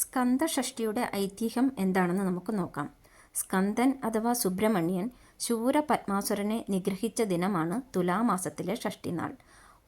സ്കന്ദഷഷ്ടിയുടെ ഐതിഹ്യം എന്താണെന്ന് നമുക്ക് നോക്കാം. സ്കന്ദൻ അഥവാ സുബ്രഹ്മണ്യൻ ശൂരപത്മാസുരനെ നിഗ്രഹിച്ച ദിനമാണ് തുലാമാസത്തിലെ ഷഷ്ടിനാൾ.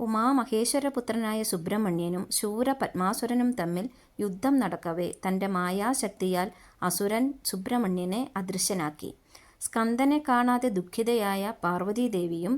ഉമാമഹേശ്വരപുത്രനായ സുബ്രഹ്മണ്യനും ശൂരപത്മാസുരനും തമ്മിൽ യുദ്ധം നടക്കവേ തന്റെ മായാശക്തിയാൽ അസുരൻ സുബ്രഹ്മണ്യനെ അദൃശ്യനാക്കി. സ്കന്ദനെ കാണാതെ ദുഃഖിതയായ പാർവതീദേവിയും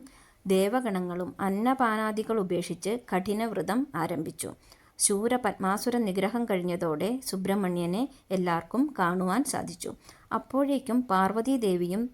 ദേവഗണങ്ങളും അന്നപാനാദികൾ ഉപേക്ഷിച്ച് കഠിനവ്രതം ആരംഭിച്ചു. ശൂരപത്മാസുര നിഗ്രഹം കഴിഞ്ഞതോടെ സുബ്രഹ്മണ്യനെ എല്ലാവർക്കും കാണുവാൻ സാധിച്ചു. അപ്പോഴേക്കും പാർവതീദേവിയും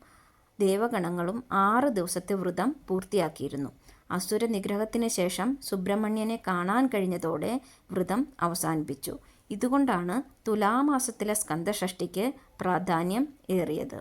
ദേവഗണങ്ങളും ആറ് ദിവസത്തെ വ്രതം പൂർത്തിയാക്കിയിരുന്നു. അസുര നിഗ്രഹത്തിന് ശേഷം സുബ്രഹ്മണ്യനെ കാണാൻ കഴിഞ്ഞതോടെ വ്രതം അവസാനിപ്പിച്ചു. ഇതുകൊണ്ടാണ് തുലാമാസത്തിലെ സ്കന്ധഷഷ്ടിക്ക് പ്രാധാന്യം ഏറിയത്.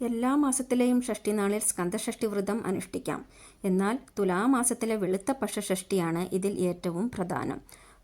എല്ലാ മാസത്തിലെയും ഷഷ്ടി നാളിൽ സ്കന്ദഷഷ്ടി വ്രതം അനുഷ്ഠിക്കാം. എന്നാൽ തുലാമാസത്തിലെ വെളുത്ത പക്ഷഷഷ്ടിയാണ് ഇതിൽ ഏറ്റവും പ്രധാനം.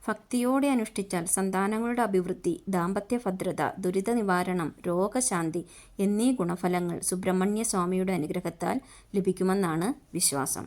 ഭക്തിയോടെ അനുഷ്ഠിച്ചാൽ സന്താനങ്ങളുടെ അഭിവൃദ്ധി ദാമ്പത്യ ഭദ്രത ദുരിത നിവാരണം രോഗശാന്തി എന്നീ ഗുണഫലങ്ങൾ സുബ്രഹ്മണ്യ സ്വാമിയുടെ അനുഗ്രഹത്താൽ ലഭിക്കുമെന്നാണ് വിശ്വാസം.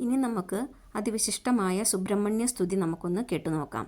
ഇനി നമുക്ക് അതിവിശിഷ്ടമായ സുബ്രഹ്മണ്യ സ്തുതി നമുക്കൊന്ന് കേട്ടുനോക്കാം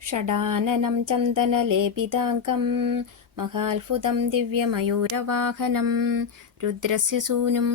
ഷടാനനം ചന്ദനലേപിതാംഗം മഹാത്ഭുതം ദിവ്യമയൂരവാഹനം. രുദ്രസ്യ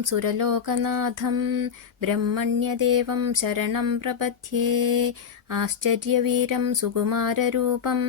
സുരലോകനാഥം. ബ്രഹ്മണ്യദേവം ശരണം പ്രപദ്യേ ആശ്ചര്യവീരം സുകുമാരരൂപം.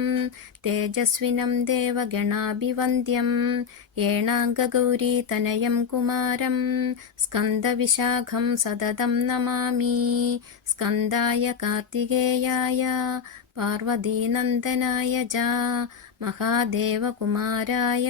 തേജസ്വിനം ദേവഗണാഭിവന്ദ്യം. ഏണാംഗഗൗരീതനയം കുമാരം. സ്കന്ദവിശാഖം സതതം നമാമി. സ്കന്ദായ കാർത്തികേയായ പാർവതീനന്ദനായ ച മഹാദേവകുമാരായ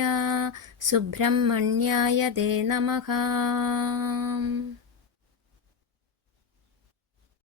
സുബ്രഹ്മണ്യായ ദേ നമഃ.